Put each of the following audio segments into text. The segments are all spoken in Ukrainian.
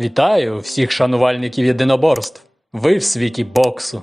Вітаю всіх шанувальників єдиноборств. Ви в світі боксу.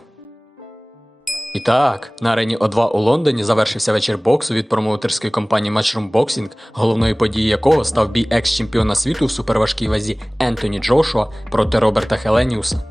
І так, на арені О2 у Лондоні завершився вечір боксу від промоутерської компанії Matchroom Boxing, головною подією якого став бій екс-чемпіона світу в суперважкій вазі Ентоні Джошуа проти Роберта Хеленіуса.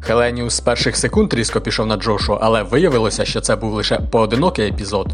Хеленіус з перших секунд різко пішов на Джошуа, але виявилося, що це був лише поодинокий епізод.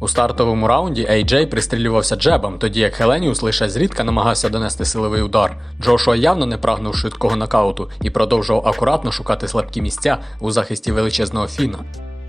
У стартовому раунді AJ пристрілювався джебом, тоді як Хеленіус лише зрідка намагався донести силовий удар. Джошуа явно не прагнув швидкого нокауту і продовжував акуратно шукати слабкі місця у захисті величезного фіна.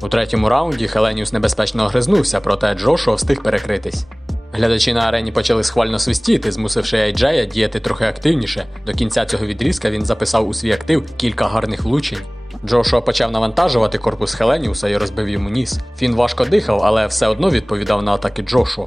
У третьому раунді Хеленіус небезпечно огризнувся, проте Джошуа встиг перекритись. Глядачі на арені почали схвально свистіти, змусивши Ейджея діяти трохи активніше. До кінця цього відрізка він записав у свій актив кілька гарних влучень. Джошуа почав навантажувати корпус Хеленіуса і розбив йому ніс. Фін важко дихав, але все одно відповідав на атаки Джошуа.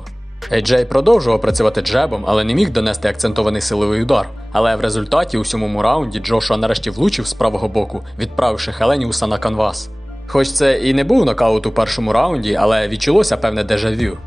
Ейджей продовжував працювати джебом, але не міг донести акцентований силовий удар. Але в результаті у сьомому раунді Джошуа нарешті влучив з правого боку, відправивши Хеленіуса на канвас. Хоч це і не був нокаут у першому раунді, але відчулося певне дежавю.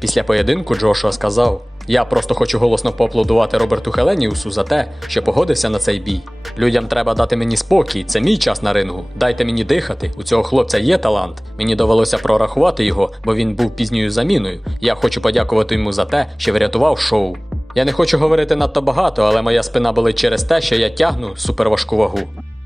Після поєдинку Джошуа сказав: Я просто хочу голосно поаплодувати Роберту Хеленіусу за те, що погодився на цей бій. Людям треба дати мені спокій, це мій час на рингу. Дайте мені дихати. У цього хлопця є талант. Мені довелося прорахувати його, бо він був пізньою заміною. Я хочу подякувати йому за те, що врятував шоу. Я не хочу говорити надто багато, але моя спина болить через те, що я тягну суперважку вагу.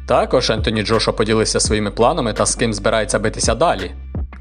Також Ентоні Джошуа поділився своїми планами та з ким збирається битися далі.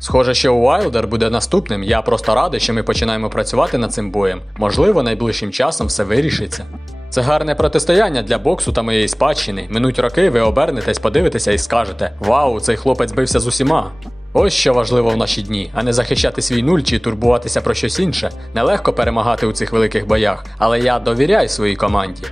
Схоже, що Уайлдер буде наступним. Я просто радий, що ми починаємо працювати над цим боєм. Можливо, найближчим часом все вирішиться. Це гарне протистояння для боксу та моєї спадщини. Минуть роки, ви обернетесь, подивитеся і скажете: Вау, цей хлопець бився з усіма. Ось що важливо в наші дні, а не захищати свій нуль чи турбуватися про щось інше. Нелегко перемагати у цих великих боях, але я довіряю своїй команді.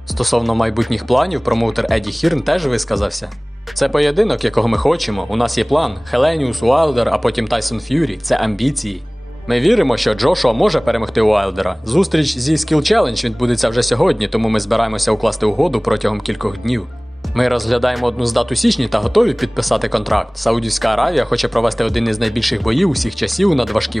Стосовно майбутніх планів, промоутер Еді Хірн теж висказався. Це поєдинок, якого ми хочемо. У нас є план Хеленіус, Уайлдер, а потім Тайсон Ф'юрі. Це амбіції. Ми віримо, що Джошуа може перемогти Уайлдера. Зустріч зі Skill Challenge відбудеться вже сьогодні, тому ми збираємося укласти угоду протягом кількох днів. Ми розглядаємо одну з дат січні та готові підписати контракт. Саудівська Аравія хоче провести один із найбільших боїв усіх часів у надважкій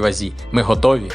вазі. Ми готові.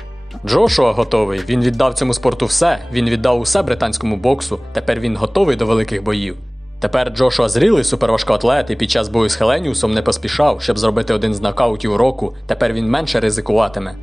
Джошуа готовий. Він віддав цьому спорту все. Він віддав усе британському боксу. Тепер він готовий до великих боїв. Тепер Джошуа зрілий суперважкоатлет і під час бою з Хеленіусом не поспішав, щоб зробити один з нокаутів року. Тепер він менше ризикуватиме.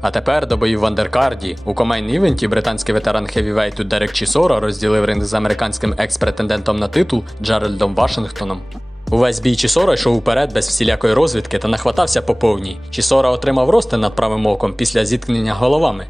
А тепер до боїв в андеркарді. У комейн івенті британський ветеран хевівейту Дерек Чісора розділив ринг з американським екс-претендентом на титул Джеральдом Вашингтоном. Увесь бій Чісора йшов уперед без всілякої розвідки та нахватався по повній. Чісора отримав рости над правим оком після зіткнення головами.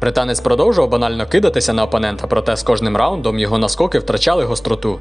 Британець продовжував банально кидатися на опонента, проте з кожним раундом його наскоки втрачали гостроту.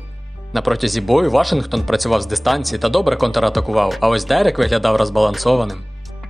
На протязі бою Вашингтон працював з дистанції та добре контратакував, а ось Дерек виглядав розбалансованим.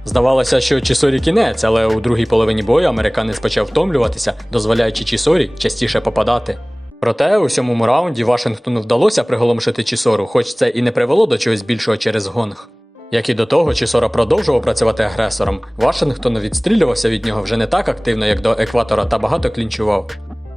Здавалося, що Чісорі кінець, але у другій половині бою американець почав втомлюватися, дозволяючи Чісорі частіше попадати. Проте у сьомому раунді Вашингтону вдалося приголомшити Чісору, хоч це і не привело до чогось більшого через гонг. Як і до того, Чісора продовжував працювати агресором, Вашингтон відстрілювався від нього вже не так активно, як до екватора, та багато клінчував.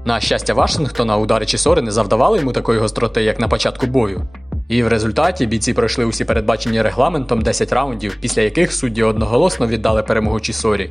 На щастя Вашингтона, удари Чісори не завдавали йому такої гостроти, як на початку бою. І в результаті бійці пройшли усі передбачені регламентом 10 раундів, після яких судді одноголосно віддали перемогу Чісорі.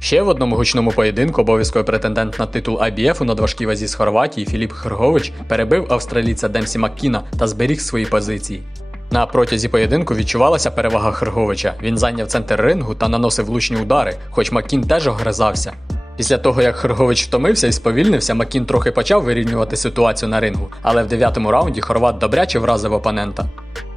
Ще в одному гучному поєдинку обов'язковий претендент на титул IBF у надважкій вазі з Хорватії Філіп Хергович перебив австралійця Демсі Маккіна та зберіг свої позиції. На протязі поєдинку відчувалася перевага Херговича. Він зайняв центр рингу та наносив влучні удари, хоч Маккін теж огризався. Після того, як Хергович втомився і сповільнився, Маккін трохи почав вирівнювати ситуацію на рингу, але в дев'ятому раунді Хорват добряче вразив опонента.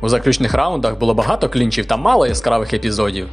У заключних раундах було багато клінчів та мало яскравих епізодів.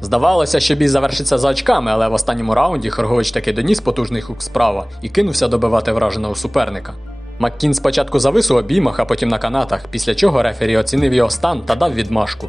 Здавалося, що бій завершиться за очками, але в останньому раунді Хоргович таки доніс потужний хук справа і кинувся добивати враженого суперника. Маккін спочатку завис у обіймах, а потім на канатах, після чого рефері оцінив його стан та дав відмашку.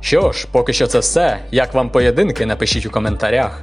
Що ж, поки що це все. Як вам поєдинки, напишіть у коментарях.